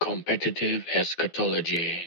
Competitive Eschatology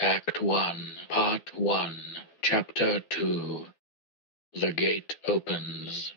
Act 1, Part 1, Chapter 2 The Gate Opens.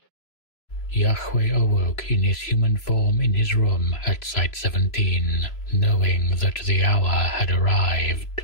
Yahweh awoke in his human form in his room at Site 17, knowing that the hour had arrived.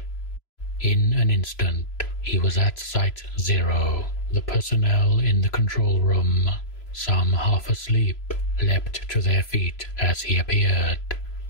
In an instant, he was at Site Zero. The personnel in the control room, some half asleep, leapt to their feet as he appeared.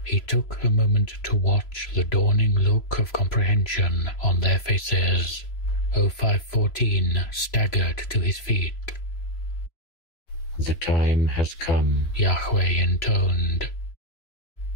He took a moment to watch the dawning look of comprehension on their faces. 0514 staggered to his feet. The time has come, Yahweh intoned.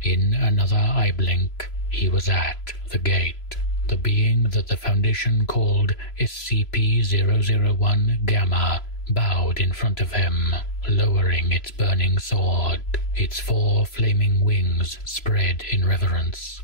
In another eye blink, he was at the gate. The being that the Foundation called SCP-001 Gamma bowed in front of him, lowering its burning sword. Its four flaming wings spread in reverence.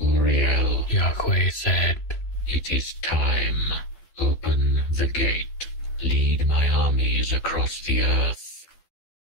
Uriel, Yahweh said, it is time. Open the gate. Lead my armies across the earth.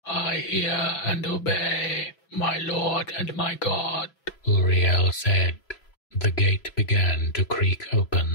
I hear and obey, my Lord and my God, Uriel said. The gate began to creak open.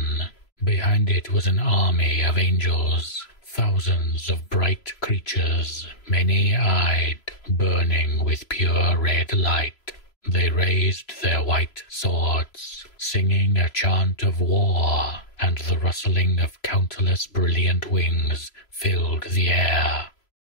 Behind it was an army of angels, thousands of bright creatures, many-eyed, burning with pure red light. They raised their white swords, singing a chant of war, and the rustling of countless brilliant wings filled the air.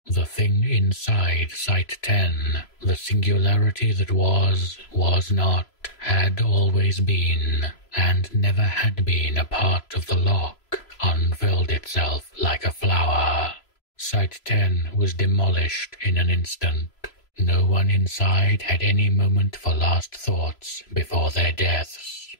The thing inside Site 10, the singularity that was, was not, had always been, and never had been a part of the lock, unfurled itself like a flower. Site 10 was demolished in an instant. No one inside had any moment for last thoughts before their deaths.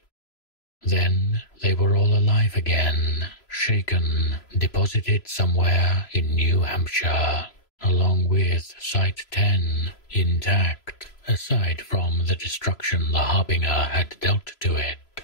Then they were all alive again, shaken, deposited somewhere in New Hampshire, along with Site 10 intact, aside from the destruction the Harbinger had dealt to it.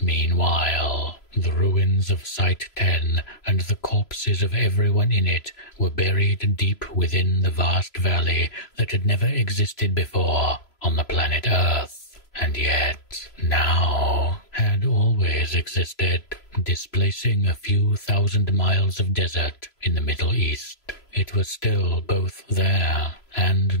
Meanwhile, the ruins of Site 10 and the corpses of everyone in it were buried deep within the vast valley that had never existed before on the planet Earth, and yet now had always existed, displacing a few thousand miles of desert in the Middle East. It was still both there and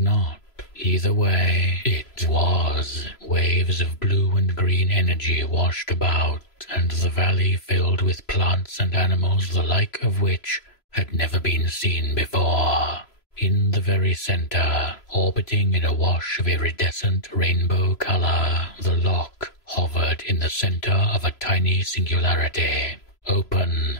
not. Either way, it was. Waves of blue and green energy washed about, and the valley filled with plants and animals the like of which had never been seen before. In the very center, orbiting in a wash of iridescent rainbow color, the lock hovered in the center of a tiny singularity, open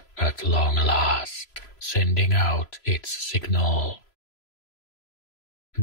at long last, sending out its signal.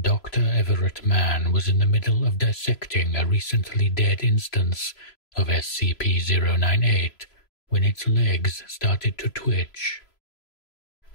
Dr. Everett Mann was in the middle of dissecting a recently dead instance of SCP-098 when its legs started to twitch.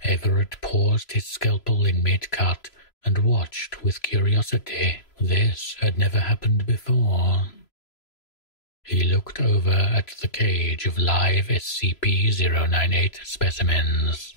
Everett paused his scalpel in mid-cut and watched with curiosity. This had never happened before. He looked over at the cage of live SCP-098 specimens.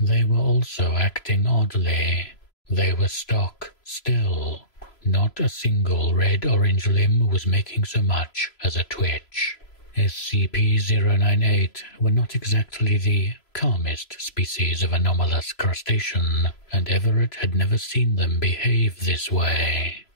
They were also acting oddly. They were stock still. Not a single red-orange limb was making so much as a twitch. SCP-098 were not exactly the calmest species of anomalous crustacean, and Everett had never seen them behave this way.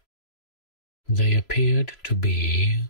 They appeared to be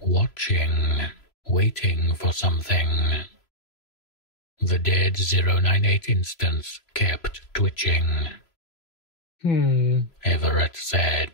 watching, waiting for something. The dead 098 instance kept twitching. Hmm, Everett said.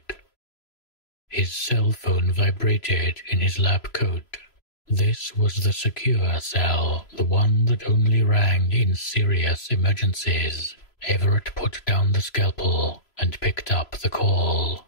His cell phone vibrated in his lab coat. This was the secure cell, the one that only rang in serious emergencies. Everett put down the scalpel and picked up the call.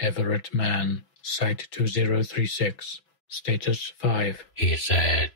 Everett Mann, Site 2036, Status 5. He said.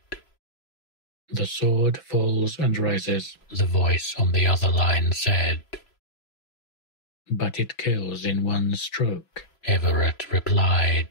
The sword falls and rises, The voice on the other line said. But it kills in one stroke. Everett replied.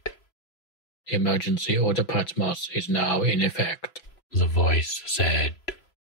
Emergency Order Patmos is now in effect. The voice said.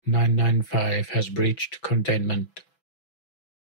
995 has breached containment.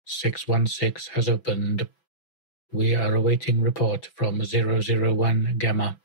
616 has opened. We are awaiting report from 001 Gamma.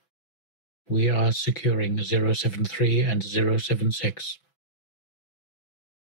We are securing 073 and 076.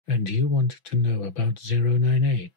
And you want to know about 098?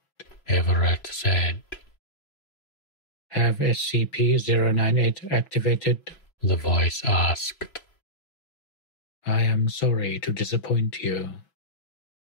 Everett said. Have SCP-098 activated? The voice asked. I am sorry to disappoint you.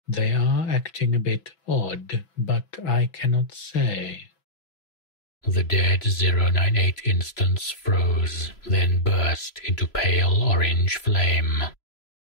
They are acting a bit odd, but I cannot say. The dead 098 instance froze, then burst into pale orange flame.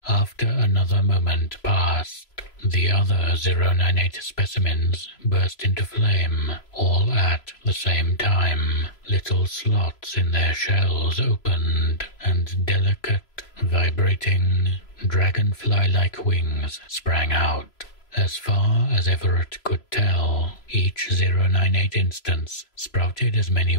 After another moment passed, the other 098 specimens burst into flame, all at the same time. Little slots in their shells opened, and delicate, vibrating, dragonfly-like wings sprang out. As far as Everett could tell, each 098 instance sprouted as many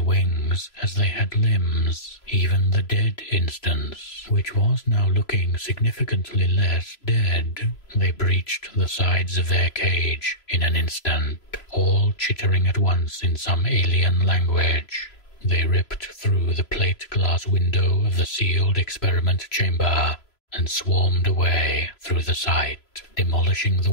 wings as they had limbs. Even the dead instance, which was now looking significantly less dead, they breached the sides of their cage in an instant, all chittering at once in some alien language. They ripped through the plate glass window of the sealed experiment chamber and swarmed away through the site, demolishing the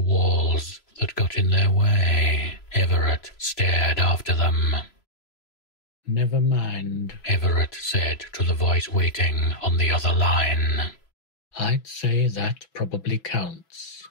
walls that got in their way. Everett stared after them. Never mind, Everett said to the voice waiting on the other line. I'd say that probably counts.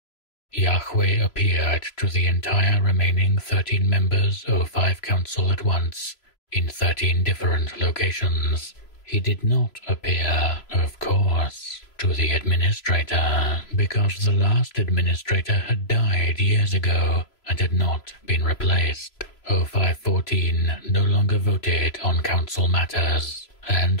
Yahweh appeared to the entire remaining 13 members of 5 Council at once, in 13 different locations, he did not appear, of course, to the administrator, because the last administrator had died years ago and had not been replaced. 0514 no longer voted on council matters, and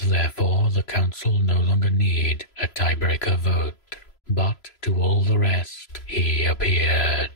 therefore the council no longer need a tiebreaker vote. But to all the rest, he appeared.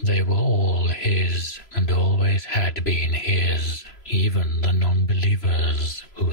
They were all his, and always had been his. Even the non-believers,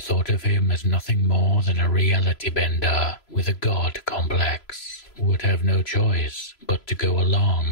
thought of him as nothing more than a reality bender with a god complex, would have no choice but to go along.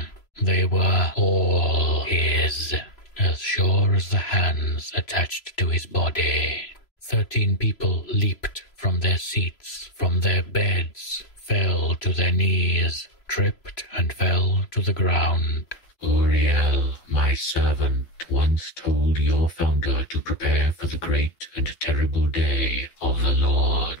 They were all his, as sure as the hands attached to his body. Thirteen people leaped from their seats, from their beds, fell to their knees, tripped and fell to the ground. Uriel, my servant, once told your founder to prepare for the great and terrible day of the Lord.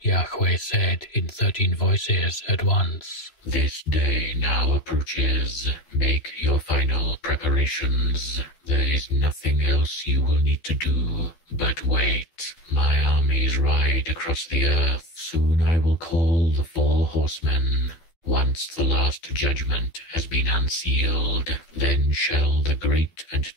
Yahweh said in thirteen voices at once. This day now approaches. Make your final preparations. There is nothing else you will need to do. But wait. My armies ride across the earth. Soon I will call the four horsemen. Once the last judgment has been unsealed, then shall the great and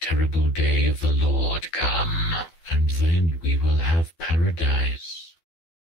terrible day of the Lord come, and then we will have paradise.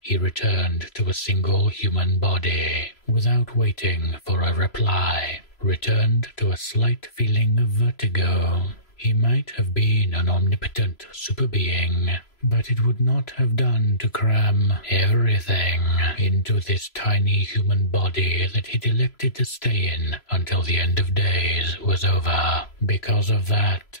He returned to a single human body, without waiting for a reply, returned to a slight feeling of vertigo. He might have been an omnipotent super being, but it would not have done to cram everything into this tiny human body that he'd elected to stay in until the end of days was over. Because of that,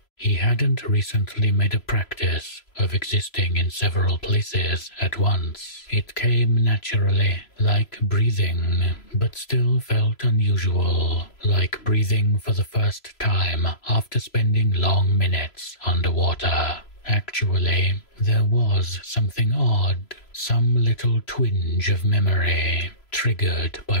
he hadn't recently made a practice of existing in several places at once. It came naturally, like breathing, but still felt unusual, like breathing for the first time after spending long minutes underwater. Actually, there was something odd, some little twinge of memory, triggered by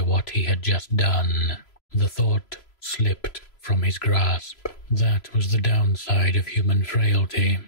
what he had just done. The thought slipped from his grasp. That was the downside of human frailty.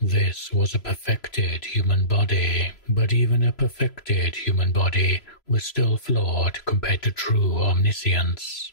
This was a perfected human body, but even a perfected human body was still flawed compared to true omniscience.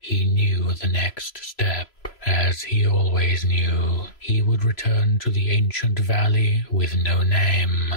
He knew the next step, as he always knew. He would return to the ancient valley with no name.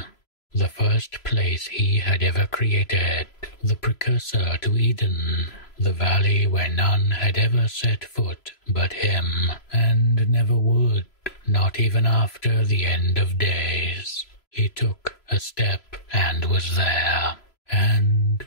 The first place he had ever created, the precursor to Eden, the valley where none had ever set foot but him, and never would, not even after the end of days. He took a step and was there, and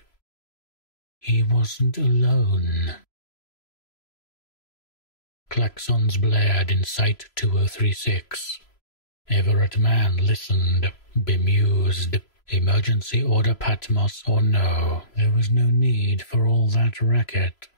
he wasn't alone. Klaxons blared in Site 2036. Everett Mann listened, bemused. Emergency order Patmos or no, there was no need for all that racket.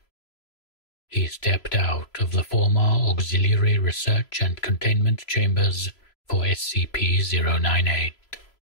He stepped out of the former Auxiliary Research and Containment Chambers for SCP-098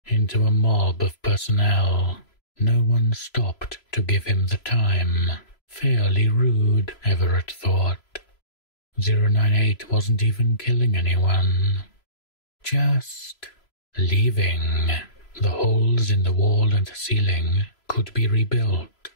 into a mob of personnel. No one stopped to give him the time. Fairly rude, Everett thought. 098 wasn't even killing anyone. Just leaving. The holes in the wall and ceiling could be rebuilt.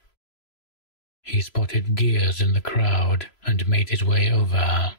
He spotted Gears in the crowd and made his way over.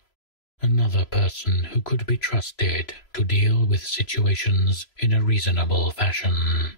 Another person who could be trusted to deal with situations in a reasonable fashion.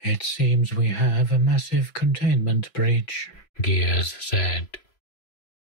It seems we have a massive containment breach, Gears said.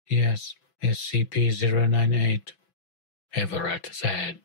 Yes, SCP-098, Everett said.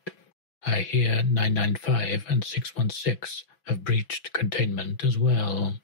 I hear 995 and 616 have breached containment as well.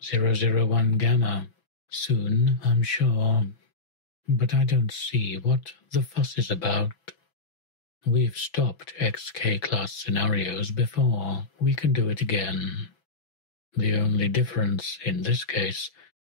001 Gamma. Soon, I'm sure. But I don't see what the fuss is about. We've stopped XK class scenarios before. We can do it again. The only difference in this case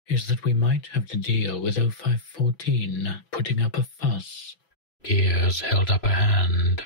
is that we might have to deal with 0514 putting up a fuss. Gears held up a hand.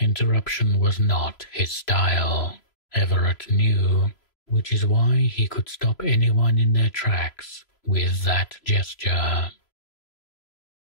Interruption was not his style. Everett knew, which is why he could stop anyone in their tracks with that gesture.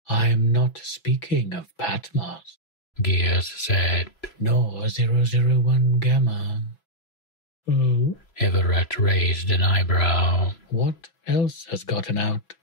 I am not speaking of Patmos, Gears said. Nor 001 Gamma. Oh? Everett raised an eyebrow. What else has gotten out?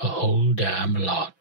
A whole damn lot,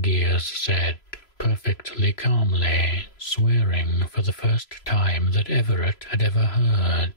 Gears said perfectly calmly, swearing for the first time that Everett had ever heard.